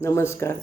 नमस्कार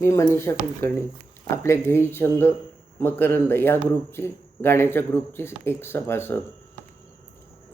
मी मनीषा कुलकर्णी. आपल्या घेई छंद मकरंद या ग्रुपची गाण्याच्या ग्रुपची एक सभासद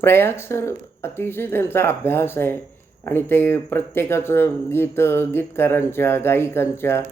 प्रयाग सर अतिशय त्यांचा अभ्यास आहे आणि ते प्रत्येकाचं गीत गीतकारांच्या गायिकांच्या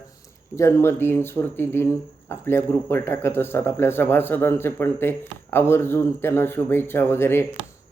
जन्मदिन स्मृतिदिन आपल्या ग्रुपवर टाकत असतात. आपल्या सभासदांचे पण ते आवर्जून त्यांना शुभेच्छा वगैरे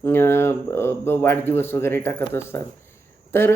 वाढदिवस वगैरे टाकत असतात. तर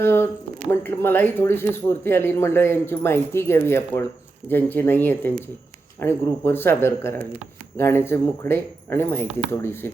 म्हटलं मलाही थोडीशी स्फूर्ती आली. म्हटलं यांची माहिती घ्यावी आपण ज्यांची नाही आहे त्यांची. आणि ग्रुपवर सादर करावी. गाण्याचे मुखडे आणि माहिती थोडीशी.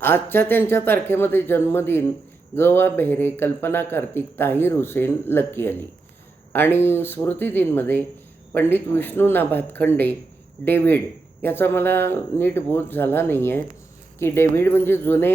आजच्या त्यांच्या तारखेमध्ये जन्मदिन गवा बेहरे कल्पना कार्तिक ताहिर हुसेन लकी अली. आणि स्मृतिदिनमध्ये पंडित विष्णू भातखंडे डेव्हिड याचा मला नीट बोध झाला नाही आहे की डेव्हिड म्हणजे जुने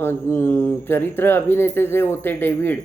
चरित्र अभिनेते जे होते डेव्हिड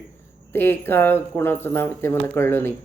ते एका कोणाचं नाव ते मला कळलं नाही.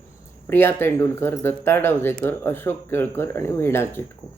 प्रिया तेंडुलकर दत्ता डावजेकर अशोक केळकर आणि वीणा चिटको.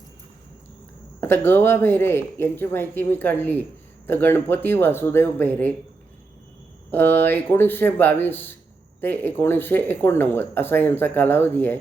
आता ग वा बेहरे यांची माहिती मी काढली तर गणपती वासुदेव बेहरे एकोणीसशे बावीस ते एकोणीसशे एकोणनव्वद असा यांचा कालावधी आहे.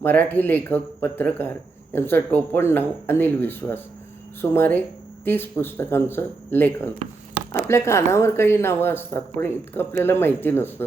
मराठी लेखक पत्रकार यांचं टोपण नाव अनिल विश्वास. सुमारे तीस पुस्तकांचं लेखन. आपल्या कानावर काही नावं असतात पण इतकं आपल्याला माहिती नसतं.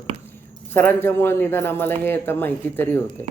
सरांच्यामुळं निदान आम्हाला हे आता माहिती तरी होते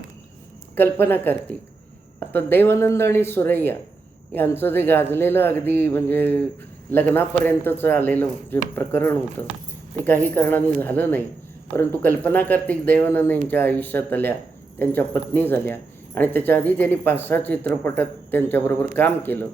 कल्पना कार्तिक. आता देवानंद आणि सुरैया यांचं जे गाजलेलं अगदी म्हणजे लग्नापर्यंतचं आलेलं जे प्रकरण होतं ते काही कारणाने झालं नाही. परंतु कल्पना कार्तिक देवानंद यांच्या आयुष्यात आल्या त्यांच्या पत्नी झाल्या आणि त्याच्या आधी त्यांनी पाच सहा चित्रपटात त्यांच्याबरोबर काम केलं.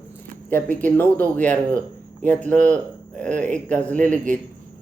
त्यापैकी नऊ दोग्यारह यातलं एक गाजलेलं गीत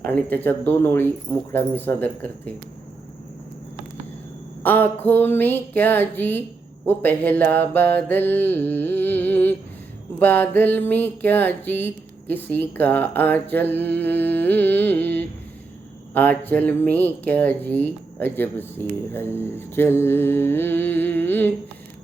आणि त्याच्यात दोन ओळी मुखडा मी सादर करते. आंखों में क्या जी वो पहला बादल? बादल में क्या जी किसी का आंचल? आंचल में क्या जी अजब सी हलचल?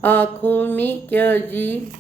आँखों में क्या जी?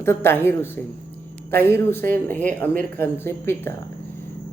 आता ताहिर हुसेन। ताहिर हुसेन हे आमिर खानचे पिता.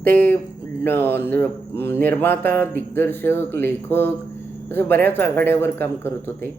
ते न- निर्माता दिग्दर्शक लेखक असे बऱ्याच आघाड्यावर काम करत होते.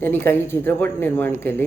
त्यांनी काही चित्रपट निर्माण केले.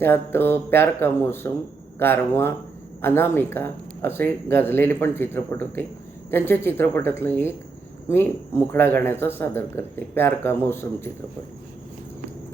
त्यात प्यार का मोसम कारवा अनामिका असे गाजलेले पण चित्रपट होते. त्यांच्या चित्रपटातलं एक मी मुखडा गाण्याचा सादर करते. प्यार का मौसम चित्रपट.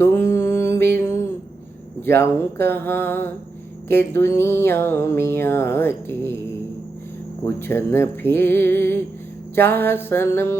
तुम बिन जाऊं कहा? के दुनिया में आके कुछ न फिर चाह सनम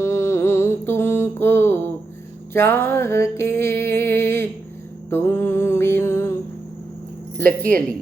तुमको चाह के। तुम बिन लकी अली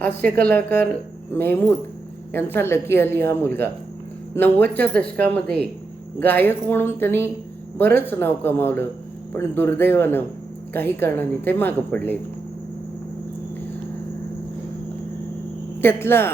हास्य कलाकार मेहमूद यांचा लकी अली हा मुलगा. नव्वदच्या दशकामध्ये गायक म्हणून त्यांनी बरंच नाव कमावलं पण दुर्दैवानं काही कारणाने ते मागं पडले. त्यातला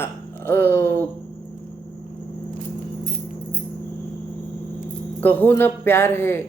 कहो न प्यार है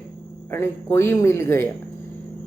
आणि कोई मिल गया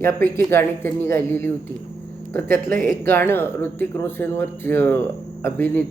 यापैकी गाणी त्यांनी गायलेली होती. तर त्यातलं एक गाणं ऋतिक रोशनवर च- अभिनीत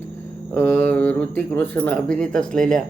ऋतिक रोशन अभिनीत असलेल्या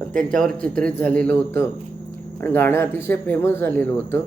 त्यांच्यावर चित्रित झालेलं होतं. आणि गाणं अतिशय फेमस झालेलं होतं.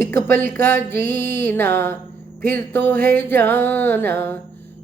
एक पलका जीना फिर तो है जाना।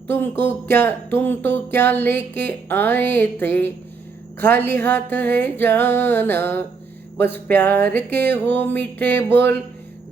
तुमको क्या, तुम तो क्या लेके आए थे? खाली हाथ है जाना। बस प्यार के हो मीठे बोल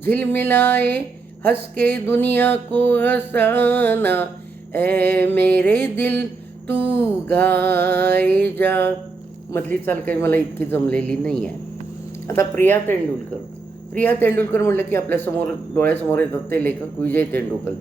झिलमिलाए हंस के दुनिया को हंसाना। ए मेरे दिल, तू गाए जा। मधली चाल काही मला इतकी जमलेली नाही आहे आता प्रिया तेंडुलकर. प्रिया तेंडुलकर म्हटलं की आपल्यासमोर डोळ्यासमोर येतात ते लेखक विजय तेंडुलकर.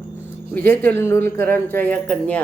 विजय तेंडुलकरांच्या या कन्या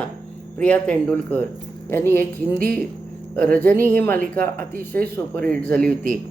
प्रिया तेंडुलकर यांनी एक हिंदी रजनी ही मालिका अतिशय सुपरहिट झाली होती.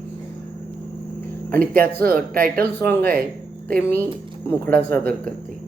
आणि त्याचं टायटल सॉन्ग आहे ते मी मुखडा सादर करते.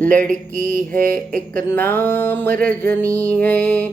लड़की है एक नाम रजनी है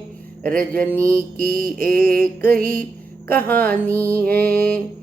रजनी की एक ही कहानी है.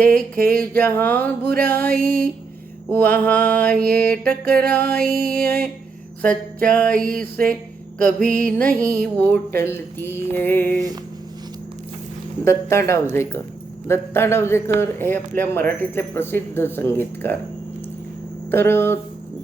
देखे जहाँ बुराई वहाँ ये टकराई है। सच्चाई से कभी नहीं वो टलती है। दत्ता डावजेकर। दत्ता डावजेकर हे आपल्या मराठीतले प्रसिद्ध संगीतकार. तर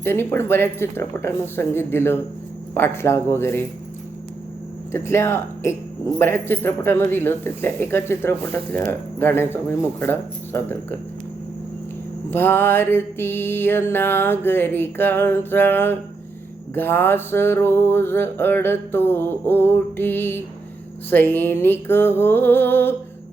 त्यांनी पण बऱ्याच चित्रपटांना संगीत दिलं पाठलाग वगैरे. त्यातल्या एक बऱ्याच चित्रपटांना दिलं त्यातल्या एका चित्रपटातल्या गाण्याचा मी मुखडा सादर करते. भारतीय नागरिकांचा घास रोज अडतो ओठी सैनिक हो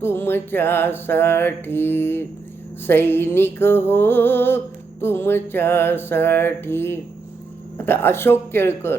तुमच्यासाठी सैनिक हो तुमच्यासाठी. आता अशोक केळकर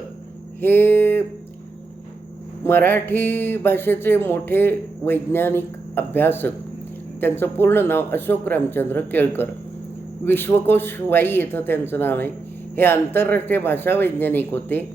हे मराठी भाषेचे मोठे वैज्ञानिक अभ्यासक त्यांचं पूर्ण नाव अशोक रामचंद्र केळकर. विश्वकोश वाई येथं त्यांचं नाव आहे. हे आंतरराष्ट्रीय भाषा वैज्ञानिक होते.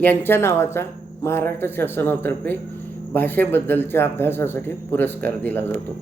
यांच्या नावाचा महाराष्ट्र शासनातर्फे भाषेबद्दलच्या अभ्यासासाठी पुरस्कार दिला जातो.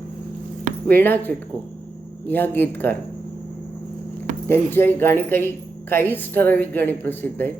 वीणा चिटको ह्या गीतकार. त्यांची गाणी काही काहीच ठराविक गाणी प्रसिद्ध आहेत.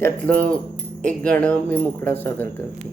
त्यातलं एक गाणं मी मुखडा सादर करते.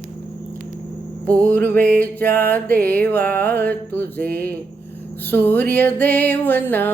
पूर्वेच्या देवा तुझे सूर्यदेवना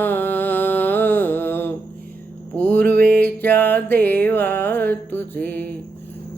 पूर्वेच्या देवा तुझे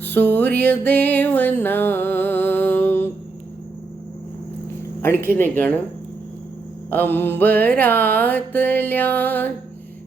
सूर्यदेवना आणखीन एक गाणं. अंबरातल्या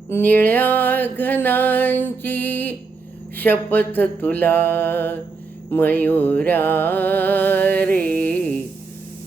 निळ्या घनांची शपथ तुला मयुरा रे.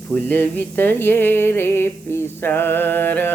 फुलवित ये रे पिसारा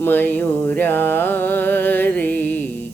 मयुरा रे.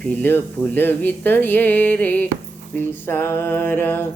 फिल फुलवित ये रे पिसारा.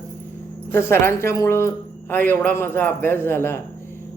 तर सरांच्यामुळं हा एवढा माझा अभ्यास झाला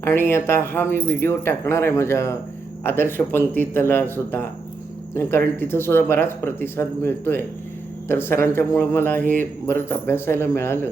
आणि आता हा मी व्हिडिओ टाकणार आहे माझ्या आदर्श पंक्तीतला सुद्धा. कारण तिथंसुद्धा बराच प्रतिसाद मिळतो आहे तर सरांच्यामुळं मला हे बरंच अभ्यासायला मिळालं.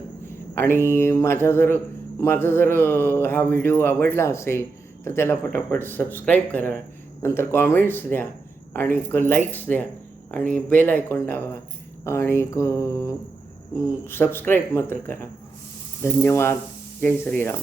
आणि माझा जर माझा जर हा व्हिडिओ आवडला असेल तर त्याला फटाफट सबस्क्राईब करा नंतर कॉमेंट्स द्या आणि क लाईक्स द्या आणि बेल आयकॉन डावा आणि क सबस्क्राईब मात्र करा. धन्यवाद. जय श्रीराम.